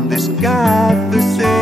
on this godforsaken